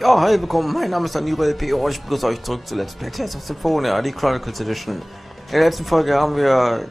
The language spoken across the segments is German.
Ja, hi, willkommen. Mein Name ist Danilo LPO. Ich begrüße euch zurück zu Let's Play Tales of Symphonia, die Chronicles Edition. In der letzten Folge haben wir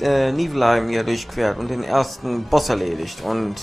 äh, Nibelheim hier durchquert und den ersten Boss erledigt. Und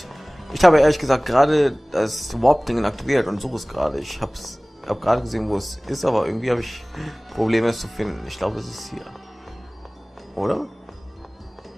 ich habe ehrlich gesagt gerade das Warp-Ding aktiviert und suche es gerade. Ich habe es habe gerade gesehen, wo es ist, aber irgendwie habe ich Probleme es zu finden. Ich glaube, es ist hier. Oder?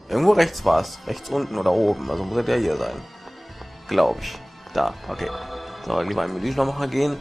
Irgendwo rechts war es. Rechts unten oder oben. Also muss er der hier sein. Glaube ich. Da. Okay. So, lieber ein Menü noch mal gehen.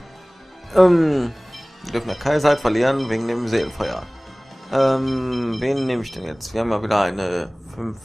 Ähm, wir dürfen ja keine Zeit verlieren wegen dem Seelenfeuer. Ähm, wen nehme ich denn jetzt? Wir haben ja wieder eine fünf.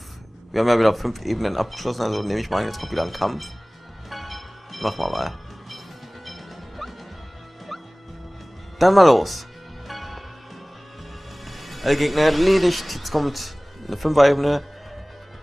Wir haben ja wieder fünf Ebenen abgeschlossen, also nehme ich mal jetzt kommt wieder ein Kampf. Machen wir mal. Dann mal los. Alle Gegner erledigt. Jetzt kommt eine Fünfer-Ebene.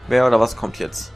Wer oder was kommt jetzt?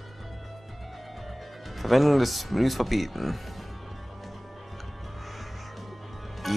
Verwendung des Menüs verbieten.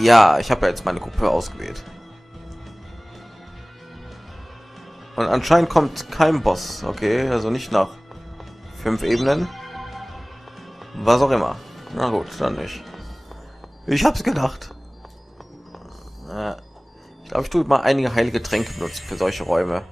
Ja, ich habe ja jetzt meine Gruppe ausgewählt. Und anscheinend kommt kein Boss. Okay, also nicht nach fünf Ebenen. Was auch immer. Na gut, dann nicht. Ich habe es gedacht. Ich glaube, ich tue mal einige heilige Tränke benutzen für solche Räume.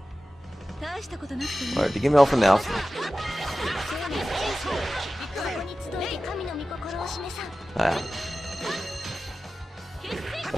Weil die gehen mir auf den Nerven. Naja.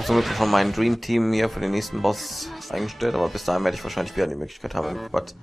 Somit von meinem Dream Team hier für den nächsten Boss eingestellt, aber bis dahin werde ich wahrscheinlich wieder die Möglichkeit haben. Gott.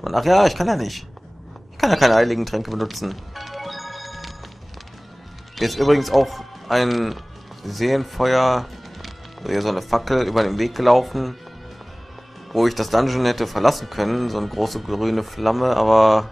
Und ach ja, ich kann ja nicht. Ich kann ja keine heiligen Tränke benutzen. Jetzt übrigens auch ein Seelenfeuer, hier so eine Fackel über den Weg gelaufen, wo ich das Dungeon hätte verlassen können, so eine große grüne Flamme, aber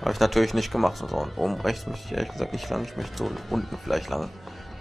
habe ich natürlich nicht gemacht. So, und oben rechts möchte ich ehrlich gesagt nicht lang. Ich möchte so unten vielleicht lang.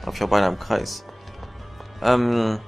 Habe ich auch beinahe im Kreis. Ähm,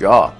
ja,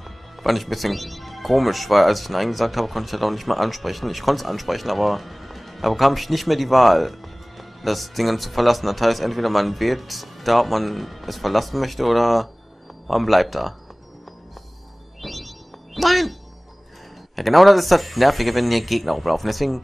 fand ich ein bisschen komisch, weil als ich Nein gesagt habe, konnte ich halt auch nicht mehr ansprechen. Ich konnte es ansprechen, aber da bekam ich nicht mehr die Wahl, das Ding zu verlassen. Das heißt, entweder man wählt da, ob man es verlassen möchte oder man bleibt da. Nein! Ja, genau das ist das Nervige, wenn hier Gegner rumlaufen. Deswegen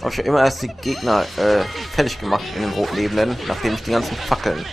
habe ich ja immer erst die Gegner äh, fertig gemacht in den roten Ebenen, nachdem ich die ganzen Fackeln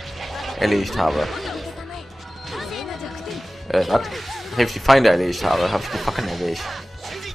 erledigt habe. Äh, ich die Feinde erledigt habe, habe ich die Fackeln erledigt.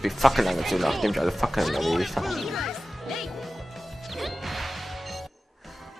Die Fackeln angezündet, nachdem ich alle Fackeln erledigt habe.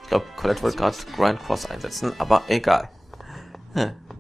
Ich glaube, Colette wollte gerade Grand Cross einsetzen, aber egal.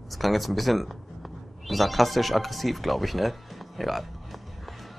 Das klang jetzt ein bisschen sarkastisch aggressiv, glaube ich, ne? Egal.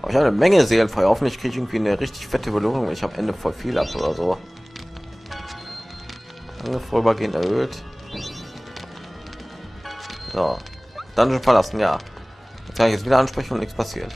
Aber ich habe eine Menge Seelenfeuer. Hoffentlich kriege ich irgendwie eine richtig fette Belohnung. Ich habe Ende voll viel ab oder so. Vorübergehend erhöht. So. Dungeon verlassen, ja. Jetzt kann ich jetzt wieder ansprechen und nichts passiert.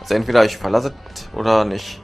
Also entweder ich verlasse oder nicht.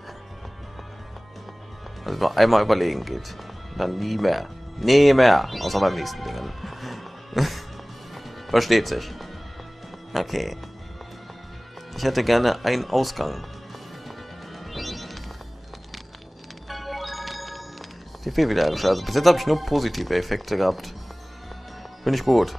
Also nur einmal überlegen geht. Dann nie mehr. Nie mehr. Außer beim nächsten Dingen. Versteht sich. Okay. Ich hätte gerne einen Ausgang. Die viel wieder also bis jetzt habe ich nur positive Effekte gehabt. Finde ich gut.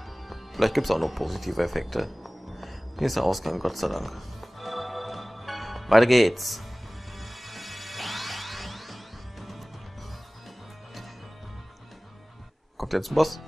Vielleicht gibt es auch noch positive Effekte. Hier Ausgang, Gott sei Dank. Weiter geht's. Kommt jetzt ein Boss?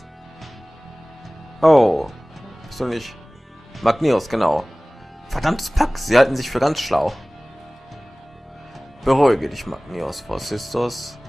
Oh, bist du nicht? Magnius, genau. Verdammtes Pack, sie halten sich für ganz schlau. Beruhige dich, Magnius, Sisters.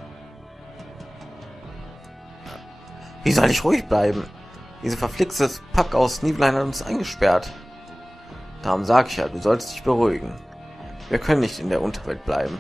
Wie soll ich ruhig bleiben? Diese verflixte Pack aus Nibelheim hat uns eingesperrt. Darum sage ich ja, du sollst dich beruhigen. Wir können nicht in der Unterwelt bleiben.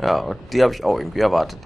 Ja, und die habe ich auch irgendwie erwartet.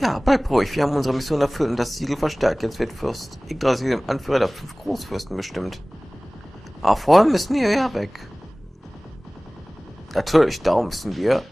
Ja, bleib ruhig. Wir haben unsere Mission erfüllt und das Siegel verstärkt. Jetzt wird Fürst Yggdrasil im Anführer der fünf Großfürsten bestimmt. Aber vorher müssen wir ja weg. Natürlich, darum müssen wir.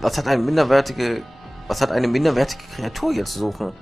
Was hat eine minderwertige, was hat eine minderwertige Kreatur hier zu suchen?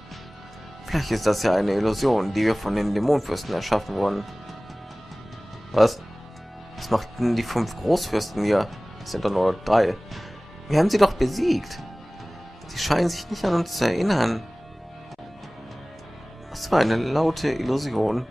Vielleicht ist das ja eine Illusion, die wir von den Dämonenfürsten erschaffen wurden. Was? Was machten die fünf Großfürsten hier? Das sind doch nur drei. Wir haben sie doch besiegt. Sie scheinen sich nicht an uns zu erinnern. Das war eine laute Illusion.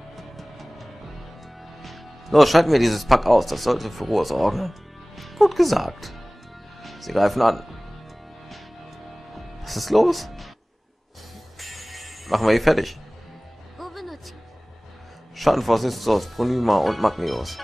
Los, schalten wir dieses Pack aus. Das sollte für Ruhe sorgen. Gut gesagt. Sie greifen an. Was ist los? Machen wir hier fertig. Schadenforst ist aus Pronyma und Magnius.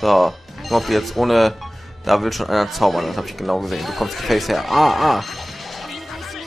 So, ob jetzt ohne da will schon einer zaubern, das habe ich genau gesehen. Du kommst Face her. Ah, ah.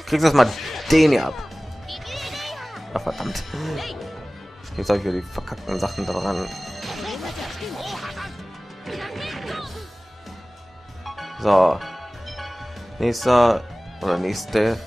Kriegst das mal den hier ab. Ach, verdammt. Jetzt habe ich wieder die verkackten Sachen daran. So. Nächster oder nächste.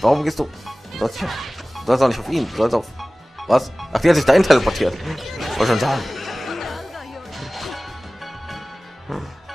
Warum gehst du? Du sollst, auch nicht auf ihn. Du sollst auf was? Ach, die hat sich dahin teleportiert. Wollte schon sagen.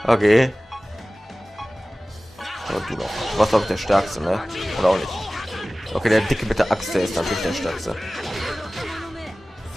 Okay. Aber du noch. Warst glaube ich der stärkste, ne? Oder auch nicht. Okay, der dicke mit der Axt, der ist natürlich der stärkste.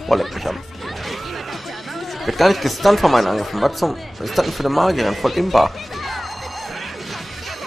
Boah, leck mich am. Wird gar nicht gestunt von meinen Angriffen. Was zum was ist das denn für eine Magierin? Voll imbar.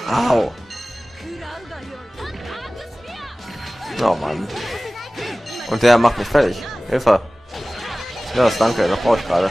Au. Oh Mann. Und der macht mich fertig. Hilfe. Ja, das danke. Das brauche ich gerade.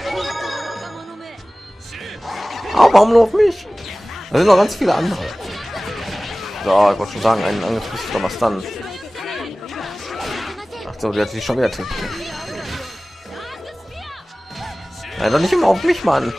Aber warum auf mich? Da sind noch ganz viele andere. So, ich wollte schon sagen, einen Angriff ich doch was dann. Ach so, die hat sich schon wieder tippt. Also nicht immer auf mich, Mann.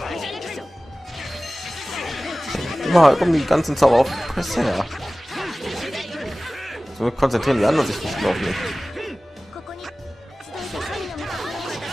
Immer halt um die ganzen Zauber auf Presse her. So konzentrieren die anderen sich nicht auf mich.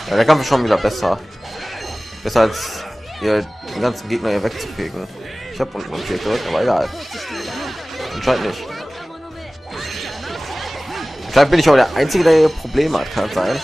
Ja, der Kampf ist schon wieder besser. Besser als hier den ganzen Gegner hier wegzufegen. Ich habe unten hier gedrückt, aber egal. Anscheinend nicht. Anscheinend bin ich auch der Einzige, der hier Probleme hat, kann sein.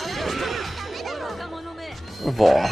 Boah.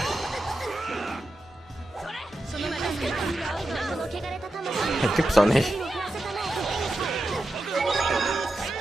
Das gibt's doch nicht.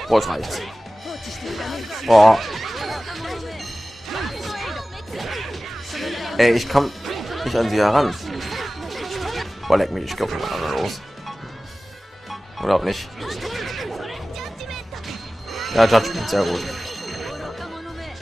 Boah, es reicht. Boah. Ey, ich komme nicht an sie heran. Boah, leck mich, ich glaube schon los. Oder auch nicht. Ja, Judgment, sehr gut.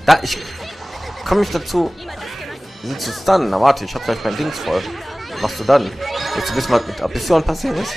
Da, ich komme nicht dazu, sie zu stunnen. Na, warte, ich habe gleich mein Dings voll. Was machst du dann? Jetzt wissen, was mit Abyssion passiert ist?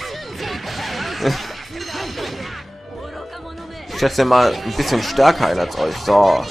Ich schätze mal ein bisschen stärker ein als euch. So.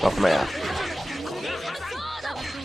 Noch mehr.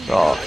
So.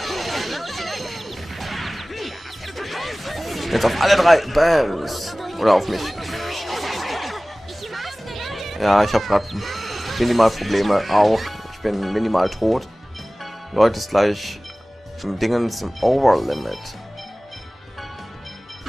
Jetzt auf alle drei Bams. Oder auf mich. Ja, ich habe gerade minimal Probleme. Auch ich bin minimal tot. Leute ist gleich im Dingens im Overlimit.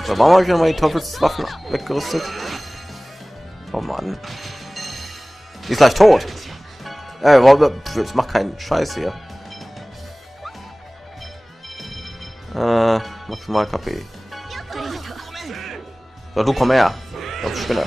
So, warum habe ich noch mal die Teufelswaffen weggerüstet? Oh Mann. Die ist gleich tot. Ey, warum- jetzt mach keinen Scheiß hier. Äh, maximal KP. So, du komm her. Ich Spinne.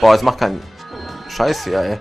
Boah, jetzt macht keinen Scheiß hier, ey.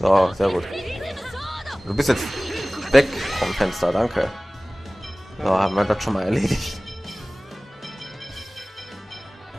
So, sehr gut. Du bist jetzt weg vom Fenster, danke. So, haben wir das schon mal erledigt.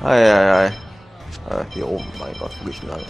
Ei, ei, ei. Äh, hier oben, mein Gott, wo ich lang.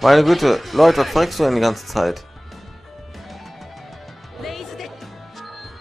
Meine Güte, Leute, was fragst du denn die ganze Zeit?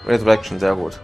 Resurrection, sehr gut.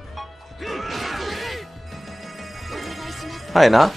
Hi, na?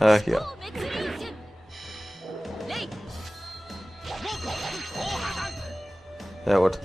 Äh, hier. Ja gut.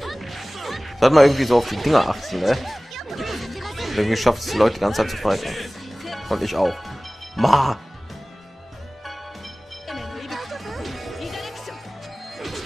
Sollte mal irgendwie so auf die Dinger achten, ne? Irgendwie schafft es die Leute die ganze Zeit zu fressen. Und ich auch. Ma.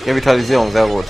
Revitalisierung, sehr gut.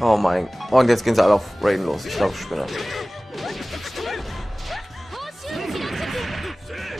Oh mein. Und jetzt gehen sie alle auf Raiden los. Ich glaube, ich spinne.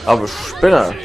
Aber Spinne.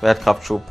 Wer hat Kraftschub?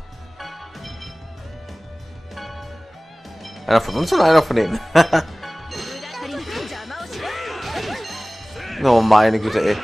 Einer von uns oder einer von denen? oh meine Güte, ey.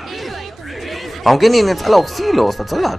Warum gehen die jetzt alle auf sie los? Was soll das?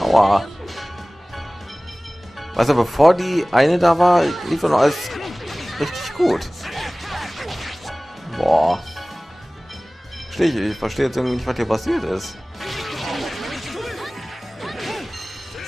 Aua. Also bevor die eine da war, lief noch alles richtig gut. Boah. Verstehe ich, ich verstehe jetzt irgendwie nicht, was hier passiert ist.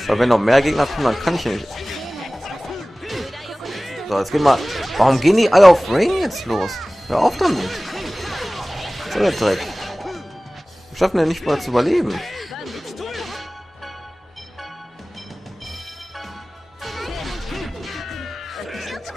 Weil wenn noch mehr Gegner kommen, dann kann ich nicht. So, jetzt gehen wir. Warum gehen die alle auf Rain jetzt los? Hör auf damit. So der Dreck. Wir schaffen ja nicht mal zu überleben.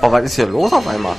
Oh, was ist hier los auf einmal?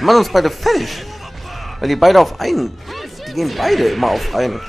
Machen uns beide fertig. Weil die beide auf einen. Die gehen beide immer auf einen.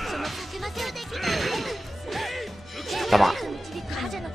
Mal.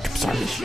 Gibt's doch nicht.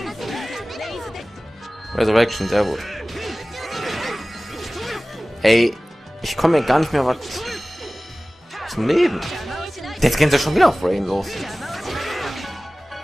Resurrection, sehr gut. Ey, ich komme mir gar nicht mehr was zum Leben. Jetzt gehen sie schon wieder auf Rain los.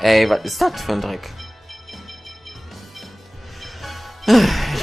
Ey, was ist das für ein Dreck?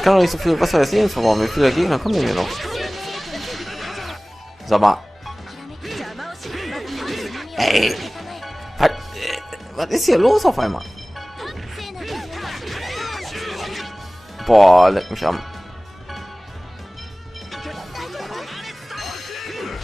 Kann doch nicht so viel Wasser des Lebens verbrauchen. Wie viele Gegner kommen hier noch? Sag mal. Ey. Was, äh, was ist hier los auf einmal? Boah, leck mich am.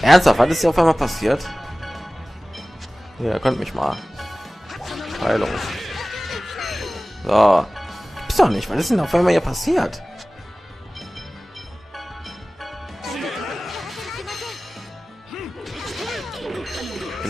Ernsthaft, was ist hier auf einmal passiert? Ja, könnt mich mal. Heilung. So. Gibt's doch nicht. Was ist denn auf einmal hier passiert?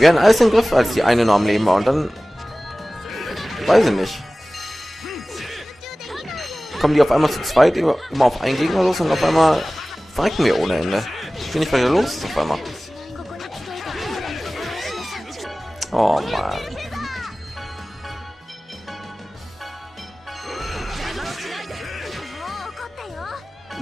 Wir werden alles im Griff, als die eine noch am Leben war und dann weiß ich nicht. Kommen die auf einmal zu zweit immer, immer auf einen Gegner los und auf einmal verrecken wir ohne Ende. Ich bin nicht weiter los ist auf einmal. Oh man.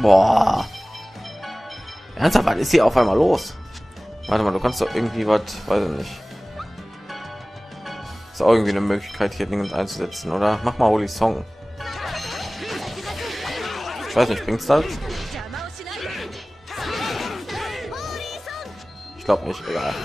Boah. Ernsthaft, was ist hier auf einmal los? Warte mal, du kannst doch irgendwie was, weiß ich nicht. Ist auch irgendwie eine Möglichkeit hier Dinge einzusetzen, oder? Mach mal Holy Song. Ich weiß nicht, bringt's das? Ich glaube nicht, egal.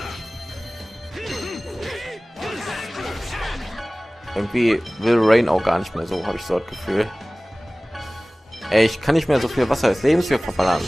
Irgendwie will Rain auch gar nicht mehr so, habe ich so das Gefühl. Ey, ich kann nicht mehr so viel Wasser des Lebens hier verballern.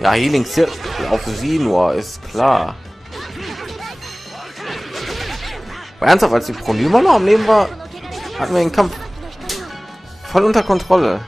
Ja, Healing Circle auf sie nur ist klar. Aber ernsthaft, als die Pronyma noch am Leben war, hatten wir den Kampf voll unter Kontrolle.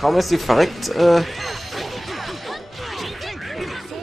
Kaum ist sie verreckt, äh,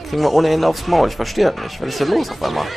kriegen wir ohne Ende aufs Maul. Ich verstehe nicht. Was ist hier los auf einmal?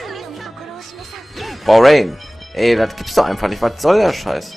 Boah, Rain. Ey, das gibt's doch einfach nicht. Was soll der Scheiß?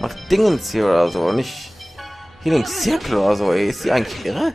Macht Dingens hier oder so, nicht Circle oder so. Ey, ist sie eigentlich irre?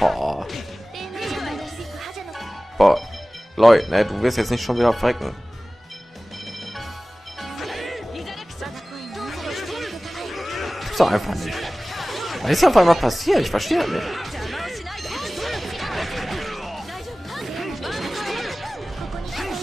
Boah. Boah. Leute, ne, du wirst jetzt nicht schon wieder frecken. Gibt's doch einfach nicht. Was ist auf einmal passiert? Ich verstehe das nicht.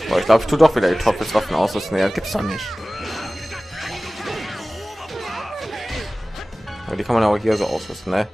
Boah, ich glaube, ich tue doch wieder die Teufelswaffen ausrüsten. Ja, gibt's doch nicht. Die kann man auch hier so ausrüsten, ne?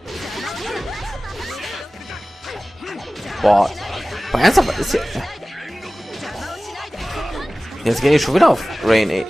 Boah. Boah, ernsthaft, was ist hier? Jetzt gehe ich schon wieder auf Rain, ey.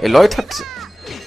ey Leute hat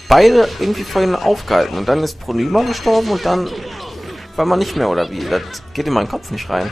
beide irgendwie vorhin aufgehalten und dann ist Pronyma gestorben und dann war man nicht mehr oder wie? Das geht in meinen Kopf nicht rein.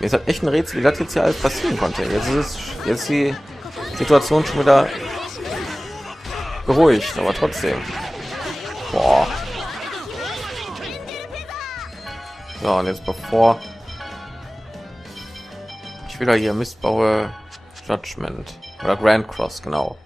Ist halt echt ein Rätsel, wie das jetzt hier alles passieren konnte. Jetzt ist es jetzt die Situation schon wieder beruhigt, aber trotzdem. Boah. So, und jetzt bevor ich wieder hier missbaue Judgment oder Grand Cross, genau.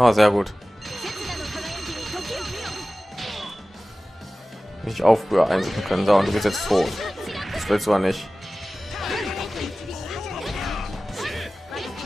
Ah, sehr gut. Nicht Aufrühr einsetzen können, sondern du bist jetzt tot. Das willst du aber nicht.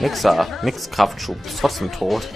Nixer, nix Kraftschub, ist trotzdem tot.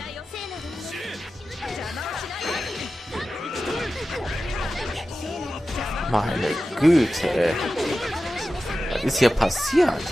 Meine Güte, ey. was ist hier passiert?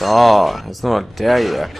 So, ist nur der hier.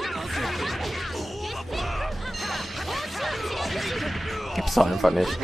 Gibt's doch einfach nicht.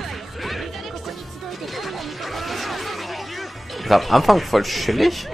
Ist am Anfang voll chillig.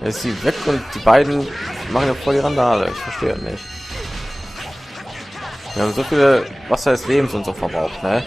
Jetzt ist sie weg und die beiden machen ja voll die Randale. Ich verstehe nicht. Wir haben so viele Wasser des Lebens und so verbraucht, ne?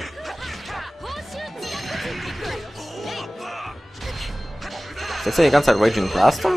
Jetzt ja die ganze Zeit Raging Blaster.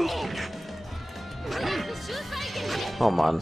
Oh Mann.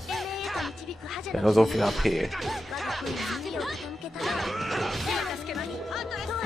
Ja, nur so viel AP.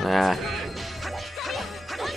Ja.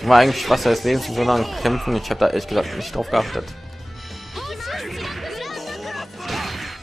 War eigentlich Wasser des Lebens so lange kämpfen. Ich habe da echt gesagt nicht drauf geachtet.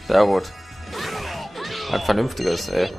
Sehr gut. Ein vernünftiges, ey.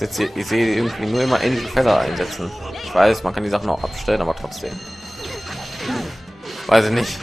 Jetzt ich sehe irgendwie nur immer ähnliche Fälle einsetzen. Ich weiß, man kann die Sachen auch abstellen, aber trotzdem. Weiß ich nicht.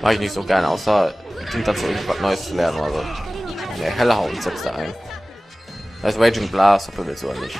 Mache ich nicht so gerne, außer dient dazu irgendwas Neues zu lernen oder. Der helle Haut setzt er ein. Das ist Raging Blast, ob du willst oder nicht.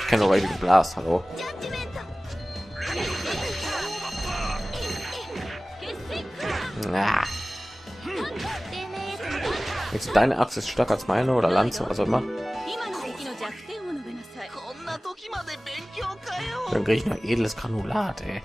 Ich kenne Raging Blast, hallo. Na. Jetzt deine Axt ist stärker als meine oder Lanze, was auch immer. Dann kriege ich noch edles Granulat, ey.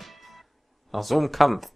Nach so einem Kampf.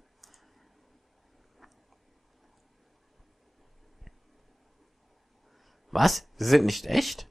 Was? Sie sind nicht echt?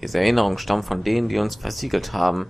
Diese Erinnerungen stammen von denen, die uns versiegelt haben.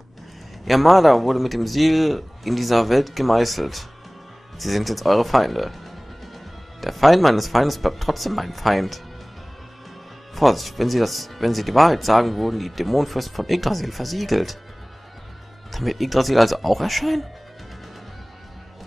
Yamada wurde mit dem Siegel in dieser Welt gemeißelt. Sie sind jetzt eure Feinde. Der Feind meines Feindes bleibt trotzdem mein Feind. Vorsicht, wenn sie das, wenn sie die Wahrheit sagen, wurden die Dämonenfürsten von Yggdrasil versiegelt. Wird Yggdrasil also auch erscheinen?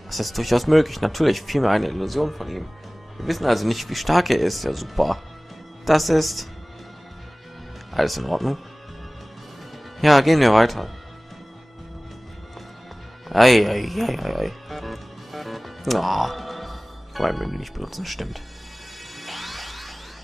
Das ist durchaus möglich. Natürlich vielmehr eine Illusion von ihm. Wir wissen also nicht, wie stark er ist. Ja, super. Das ist alles in Ordnung. Ja, gehen wir weiter. Ei, ei, ei, ei, ei. Oh. Weil wir nicht benutzen, stimmt.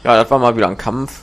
Ja, das war mal wieder ein Kampf.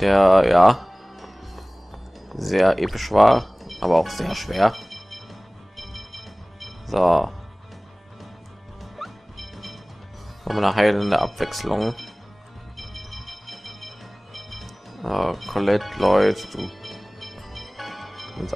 Der ja sehr episch war, aber auch sehr schwer. So. Haben eine heilende Abwechslung. Äh, Colette, Lloyd, du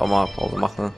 auch mal Pause machen.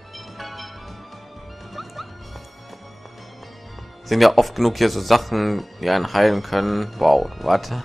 Sind ja oft genug hier so Sachen, die einen heilen können. Wow, warte.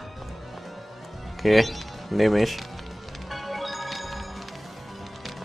Okay, nehme ich.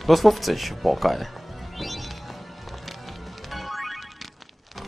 Plus 50. Boah, geil.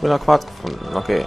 Grüner Quarz gefunden. Okay.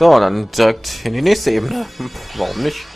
So, dann direkt in die nächste Ebene. Warum nicht?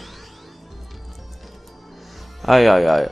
Ah, ja, ja.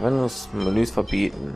Wenn es Menüs verbieten.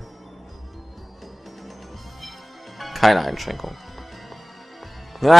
Keine Einschränkung.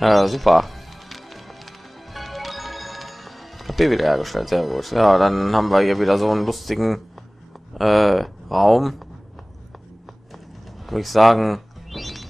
Ja, super. HP wieder hergestellt, sehr gut. Ja, dann haben wir hier wieder so einen lustigen äh, Raum. Würde ich sagen,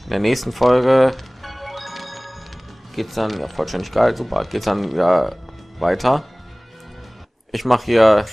in der nächsten Folge geht es dann ja vollständig Vollständigkeit super es dann ja weiter. Ich mache hier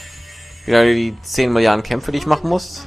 wieder die 10 Milliarden Kämpfe, die ich machen muss.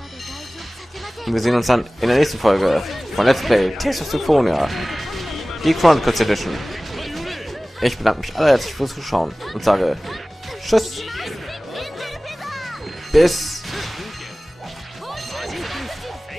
Und wir sehen uns dann in der nächsten Folge von Let's Play Testosteronia, die Chronicles Edition. Ich bedanke mich alle herzlich fürs Zuschauen und sage Tschüss. Bis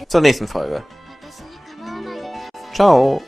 zur nächsten Folge. Ciao.